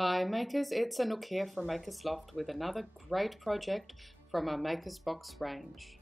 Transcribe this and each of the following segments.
Hi makers, it's Anouk here from Makers Loft with another great project from our Makers Box range.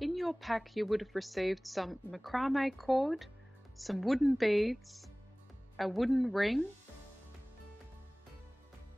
In your pack you would have received some macrame cord, some wooden beads, a wooden ring,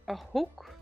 a hook,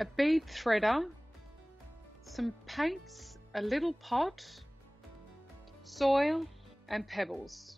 a bead threader, some paints, a little pot, soil and pebbles,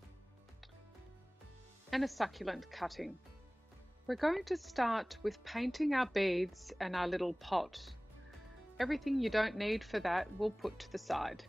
and a succulent cutting. We're going to start with painting our beads and our little pot. Everything you don't need for that we'll put to the side.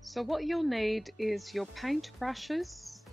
So what you'll need is your paint brushes,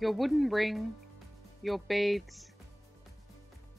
your wooden ring, your beads,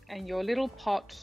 and your little pot,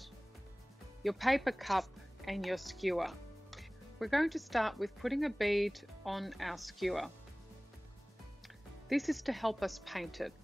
your paper cup and your skewer. We're going to start with putting a bead on our skewer. This is to help us paint it.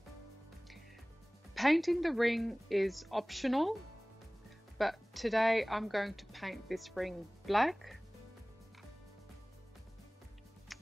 Painting the ring is optional, but today I'm going to paint this ring black.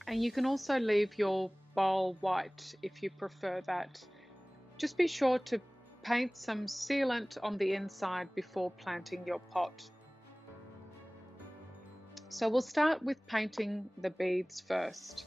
And you can also leave your bowl white if you prefer that. Just be sure to paint some sealant on the inside before planting your pot. So we'll start with painting the beads first.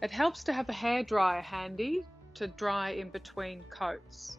It helps to have a hairdryer handy to dry in between coats.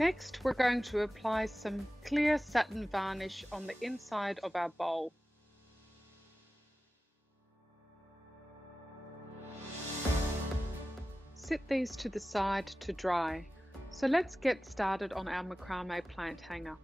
Next, we're going to apply some clear satin varnish on the inside of our bowl. Sit these to the side to dry. So let's get started on our macrame plant hanger.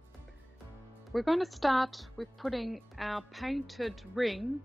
We're going to start with putting our painted ring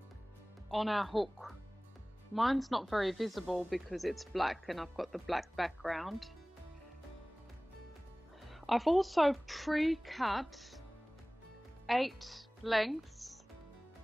on our hook. Mine's not very visible because it's black and I've got the black background. I've also pre-cut eight lengths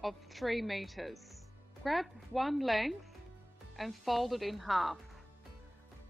of three meters. Grab one length and fold it in half.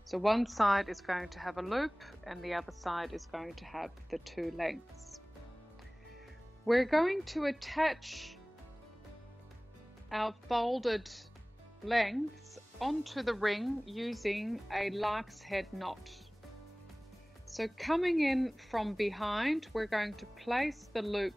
So one side is going to have a loop and the other side is going to have the two lengths. We're going to attach our folded lengths onto the ring using a lark's head knot. So coming in from behind, we're going to place the loop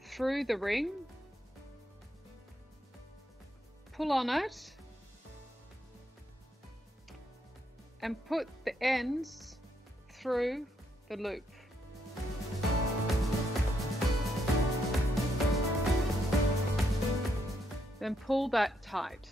through the ring, pull on it, and put the ends through the loop. Then pull that tight.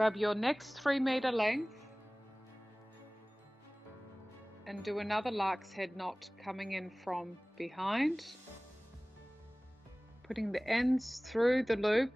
Grab your next three meter length and do another lark's head knot coming in from behind, putting the ends through the loop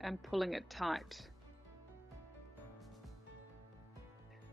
and pulling it tight.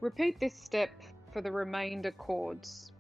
Repeat this step for the remainder cords.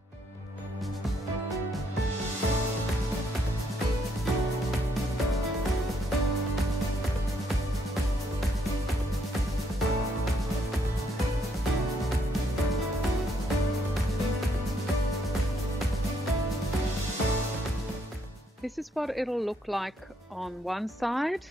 This is what it'll look like on one side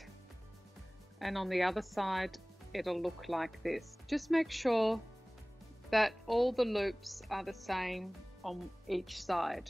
and on the other side it'll look like this. Just make sure that all the loops are the same on each side.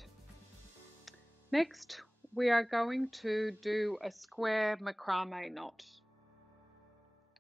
Next we are going to do a square macrame knot.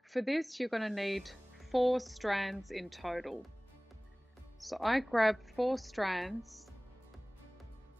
For this you're going to need four strands in total. So I grab four strands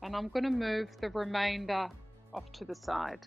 and I'm going to move the remainder off to the side.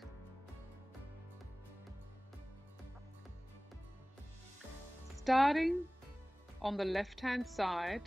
Starting on the left hand side,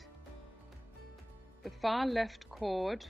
the far left cord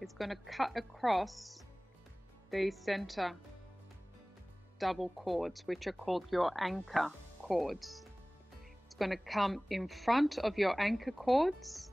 is going to cut across these center double cords, which are called your anchor cords. It's going to come in front of your anchor cords,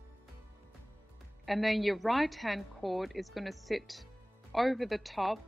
and then your right hand cord is going to sit over the top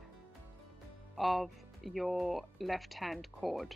of your left hand cord.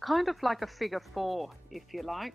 Kind of like a figure four, if you like.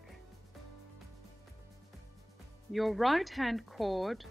Your right hand cord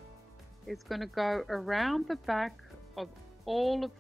is going to go around the back of all of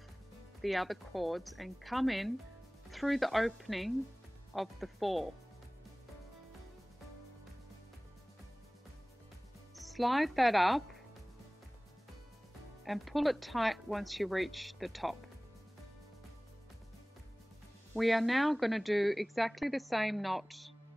the other cords and come in through the opening of the four. Slide that up and pull it tight once you reach the top. We are now going to do exactly the same knot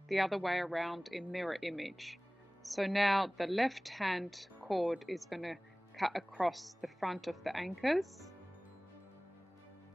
the other way around in mirror image. So now the left hand cord is going to cut across the front of the anchors.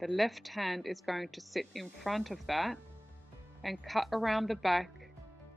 The left hand is going to sit in front of that and cut around the back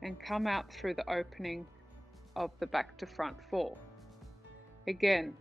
and come out through the opening of the back to front four. Again,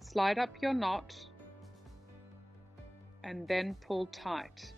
slide up your knot and then pull tight.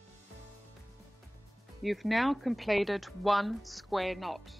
You've now completed one square knot.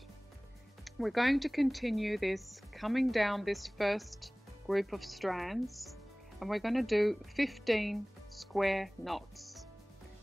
We're going to continue this coming down this first group of strands and we're going to do 15 square knots.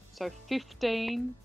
So 15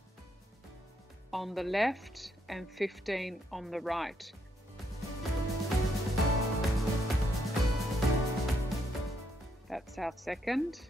on the left and 15 on the right. That's our second.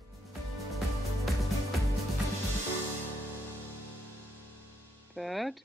Third.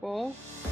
Fourth.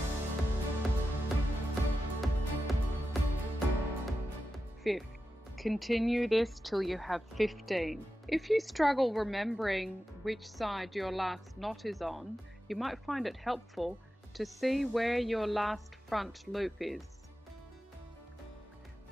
fifth. Continue this till you have 15. If you struggle remembering which side your last knot is on, you might find it helpful to see where your last front loop is.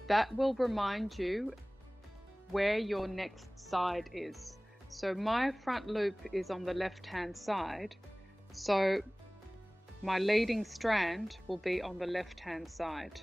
That will remind you where your next side is. So my front loop is on the left hand side, so my leading strand will be on the left hand side.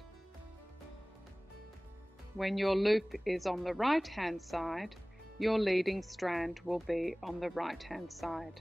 When your loop is on the right hand side, your leading strand will be on the right hand side.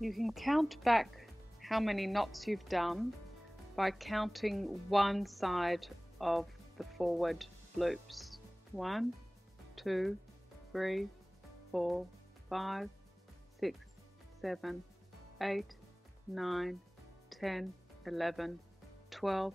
You can count back how many knots you've done by counting one side of the forward loops. One, two, three, four, five, 6, 7, 8, 9, 10, 11, 12,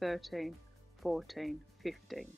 13, 14, 15.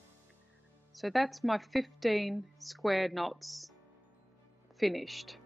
So that's my 15 square knots finished.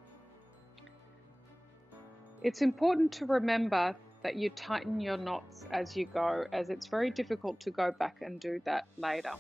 It's important to remember that you tighten your knots as you go as it's very difficult to go back and do that later.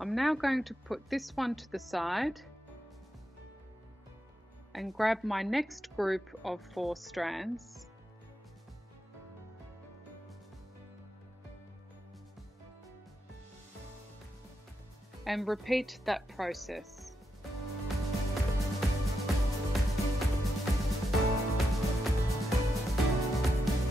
I'm now going to put this one to the side and grab my next group of four strands and repeat that process.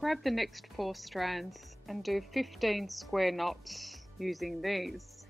Grab the next four strands and do 15 square knots using these.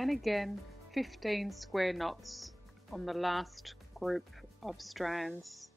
and again 15 square knots on the last group of strands.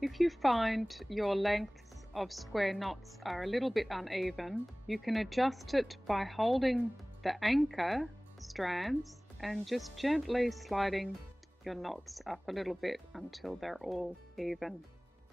If you find your lengths of square knots are a little bit uneven, you can adjust it by holding the anchor strands and just gently sliding your knots up a little bit until they're all even.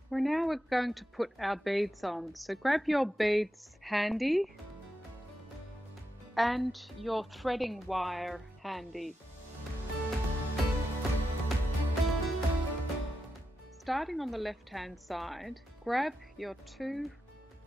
We're now going to put our beads on. So grab your beads handy and your threading wire handy. Starting on the left hand side, grab your two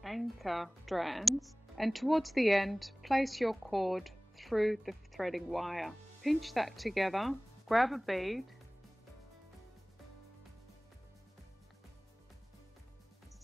anchor strands and towards the end, place your cord through the threading wire. Pinch that together, grab a bead,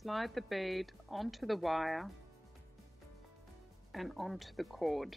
slide the bead onto the wire and onto the cord.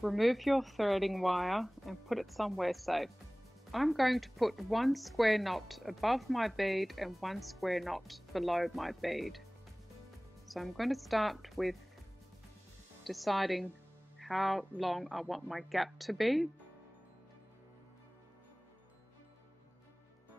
Remove your threading wire and put it somewhere safe. I'm going to put one square knot above my bead and one square knot below my bead. So I'm going to start with deciding how long I want my gap to be.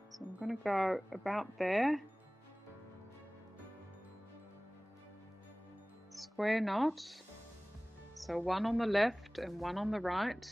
So I'm going to go about there. Square knot. So one on the left and one on the right.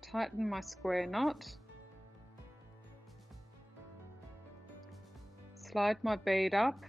tighten my square knot, slide my bead up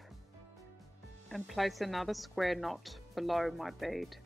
and place another square knot below my bead.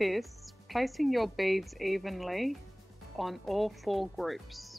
This placing your beads evenly on all four groups.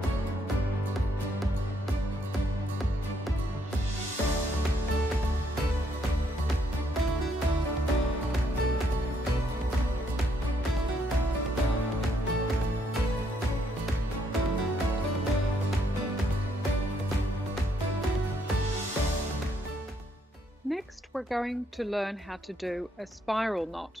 We're going to learn how to do a spiral knot.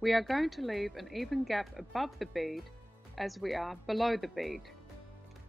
We are going to leave an even gap above the bead as we are below the bead.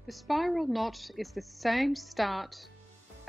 The spiral knot is the same start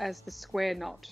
as the square knot.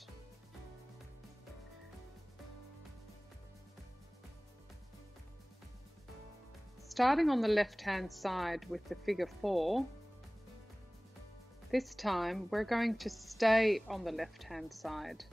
Starting on the left hand side with the figure 4, this time we're going to stay on the left hand side.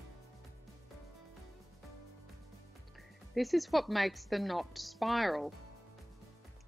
This is what makes the knot spiral,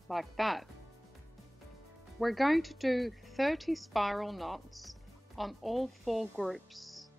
like that. We're going to do 30 spiral knots on all four groups.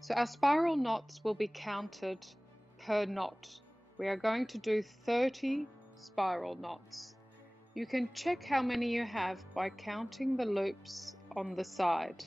So our spiral knots will be counted per knot. We are going to do 30 spiral knots. You can check how many you have by counting the loops on the side.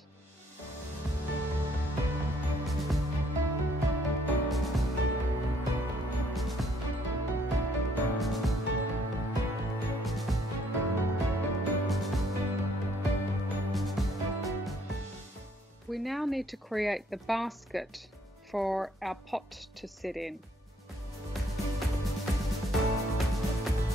We now need to create the basket for our pot to sit in.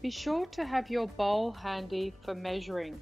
Be sure to have your bowl handy for measuring.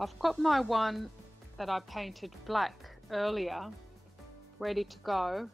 I've got my one that I painted black earlier ready to go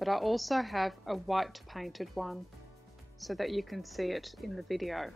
but I also have a white painted one so that you can see it in the video.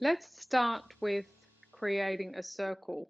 Let's start with creating a circle.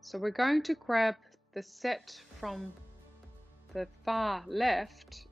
So we're going to grab the set from the far left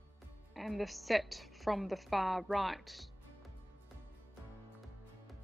and the set from the far right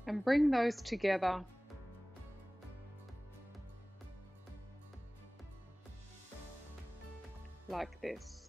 and bring those together like this.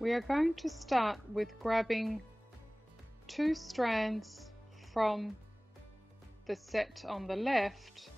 We are going to start with grabbing two strands from the set on the left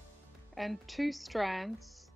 and two strands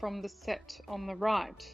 from the set on the right.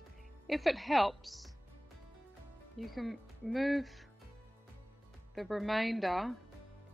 If it helps, you can move the remainder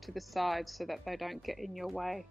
to the side so that they don't get in your way.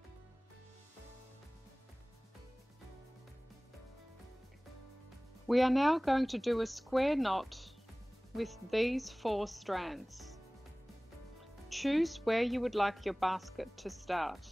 We are now going to do a square knot with these four strands. Choose where you would like your basket to start.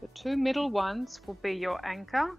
The two middle ones will be your anchor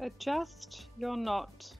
Adjust your knot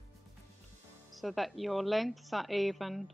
so that your lengths are even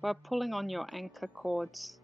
by pulling on your anchor cords.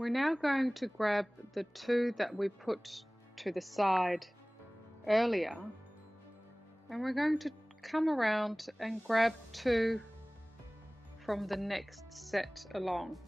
We're now going to grab the two that we put to the side earlier and we're going to come around and grab two from the next set along.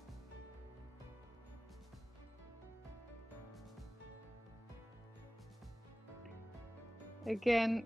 Again,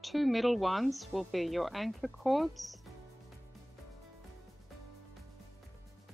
two middle ones will be your anchor cords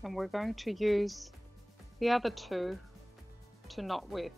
and we're going to use the other two to knot with.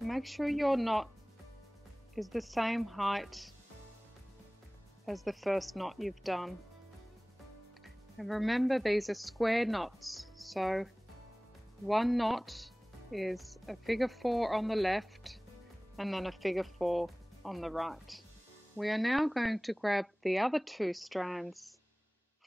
Make sure your knot is the same height as the first knot you've done. And remember these are square knots, so one knot is a figure four on the left and then a figure four on the right. We are now going to grab the other two strands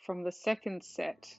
from the second set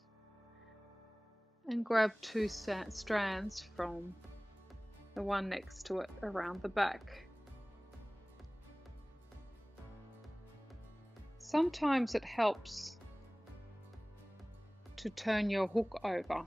and grab two strands from the one next to it around the back. Sometimes it helps to turn your hook over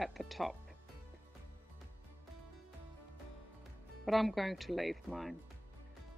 at the top, but I'm going to leave mine.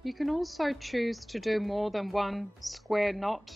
You can also choose to do more than one square knot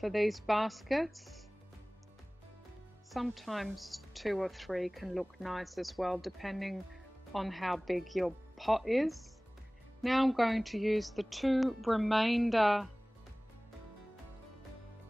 for these baskets. Sometimes two or three can look nice as well depending on how big your pot is. Now I'm going to use the two remainder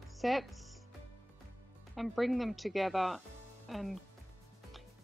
sets and bring them together and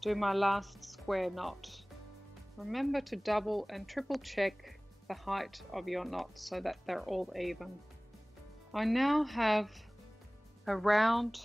do my last square knot. Remember to double and triple check the height of your knots so that they're all even. I now have a round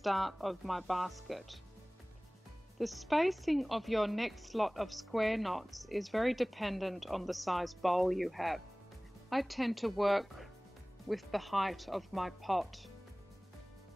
start of my basket. The spacing of your next lot of square knots is very dependent on the size bowl you have. I tend to work with the height of my pot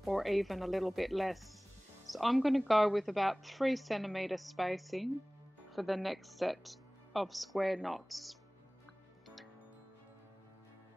or even a little bit less. So I'm going to go with about 3 centimeter spacing for the next set of square knots.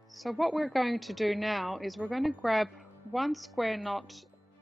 So what we're going to do now is we're going to grab one square knot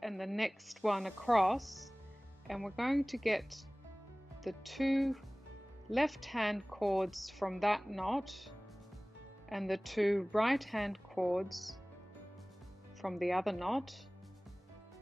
and the next one across and we're going to get the two left hand cords from that knot and the two right hand cords from the other knot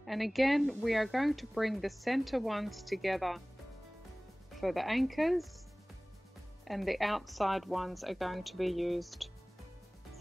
and again we are going to bring the center ones together for the anchors and the outside ones are going to be used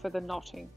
for the knotting.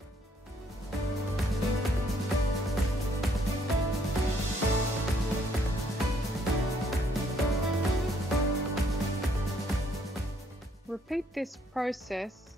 Repeat this process,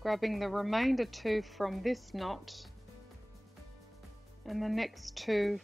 grabbing the remainder two from this knot and the next two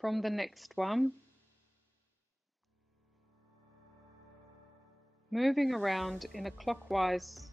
from the next one. Moving around in a clockwise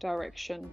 direction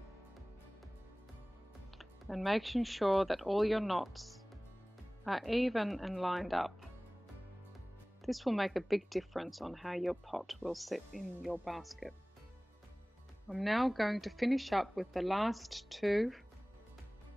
and making sure that all your knots are even and lined up. This will make a big difference on how your pot will sit in your basket. I'm now going to finish up with the last two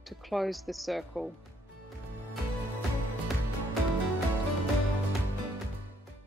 to close the circle.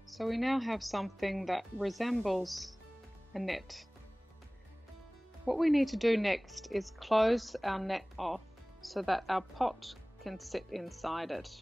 So we now have something that resembles a net. What we need to do next is close our net off so that our pot can sit inside it.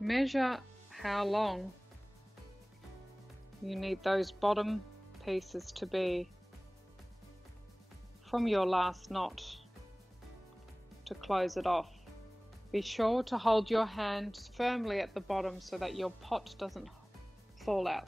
Measure how long you need those bottom pieces to be from your last knot to close it off. Be sure to hold your hand firmly at the bottom so that your pot doesn't fall out.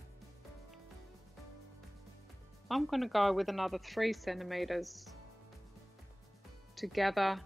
I'm going to go with another three centimeters to gather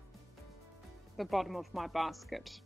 the bottom of my basket.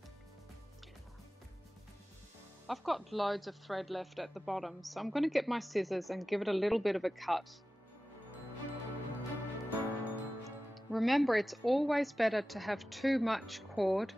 I've got loads of thread left at the bottom, so I'm going to get my scissors and give it a little bit of a cut. Remember, it's always better to have too much cord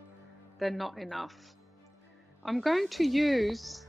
than not enough. I'm going to use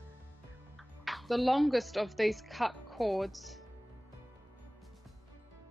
the longest of these cut cords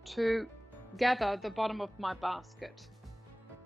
to gather the bottom of my basket.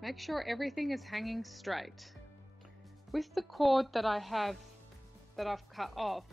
Make sure everything is hanging straight. With the cord that I have that I've cut off,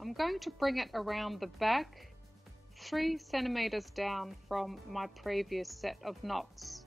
I'm going to bring it around the back three centimeters down from my previous set of knots.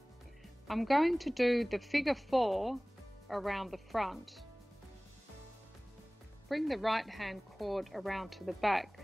I'm going to do the figure four around the front. Bring the right hand cord around to the back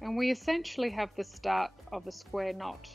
and we essentially have the start of a square knot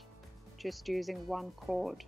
just using one cord.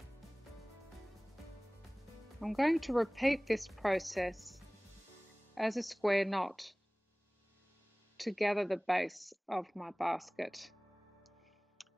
I'm going to repeat this process as a square knot to gather the base of my basket.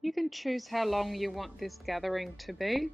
You can choose how long you want this gathering to be.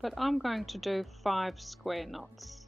But I'm going to do five square knots.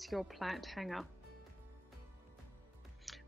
Completes your plant hanger.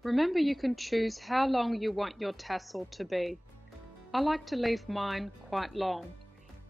Remember you can choose how long you want your tassel to be. I like to leave mine quite long.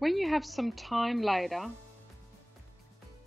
When you have some time later,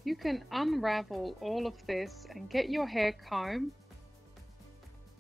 you can unravel all of this and get your hair comb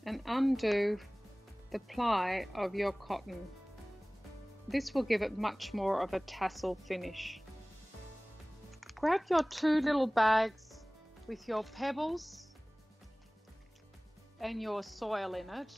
and undo the ply of your cotton. This will give it much more of a tassel finish. Grab your two little bags with your pebbles and your soil in it.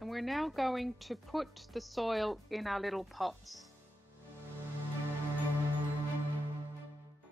And we're now going to put the soil in our little pots.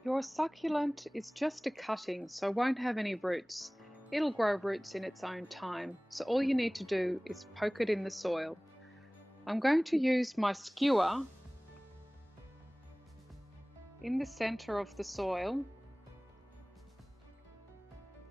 Your succulent is just a cutting, so won't have any roots. It'll grow roots in its own time, so all you need to do is poke it in the soil. I'm going to use my skewer in the center of the soil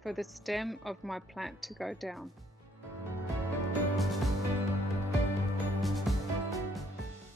for the stem of my plant to go down.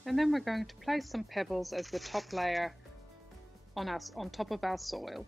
And then we're going to place some pebbles as the top layer on us on top of our soil.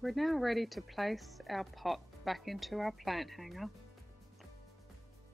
We're now ready to place our pot back into our plant hanger.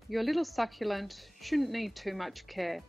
Your little succulent shouldn't need too much care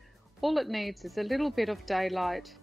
all it needs is a little bit of daylight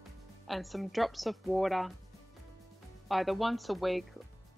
and some drops of water either once a week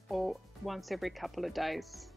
or once every couple of days.